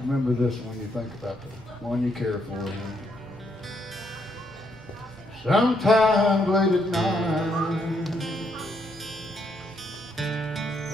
remember this when you think about the one you care for. Sometimes late at night,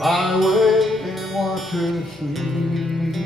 I awake and watch her sleeping.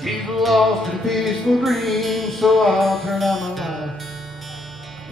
She's lost in peaceful dreams, so I'll turn out my light,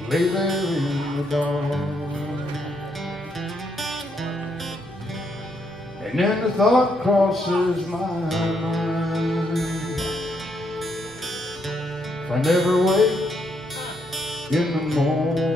lay there in the dark. And then the thought crosses my mind. If I never wake in the morning,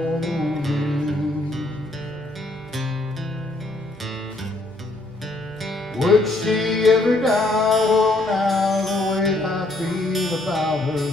would she ever doubt, oh now the way I feel about her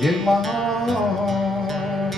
in my heart?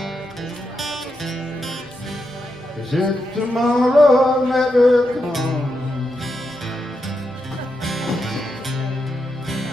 As if tomorrow never comes,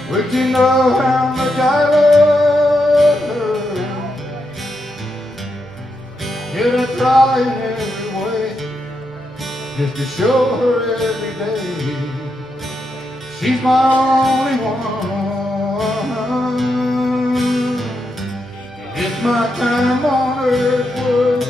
would you know how much I love her? Should I try in every way just to show her every day she's my only one? It's my time on earth was.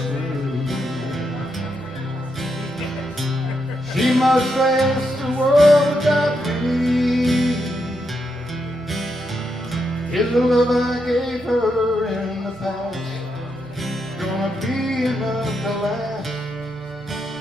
She must face the world without me. Is the love I gave her in the past gonna be enough to last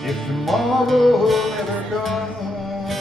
if tomorrow never comes?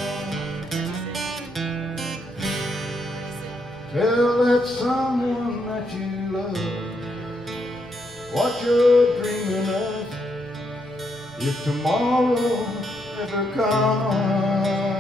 Tell that someone that you love what you're dreaming of if tomorrow never comes.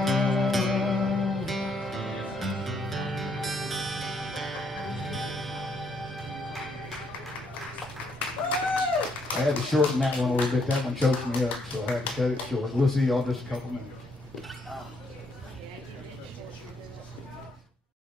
I had to shorten that one a little bit. That one chokes me up, so I had to cut it short. We'll see y'all just a couple minutes.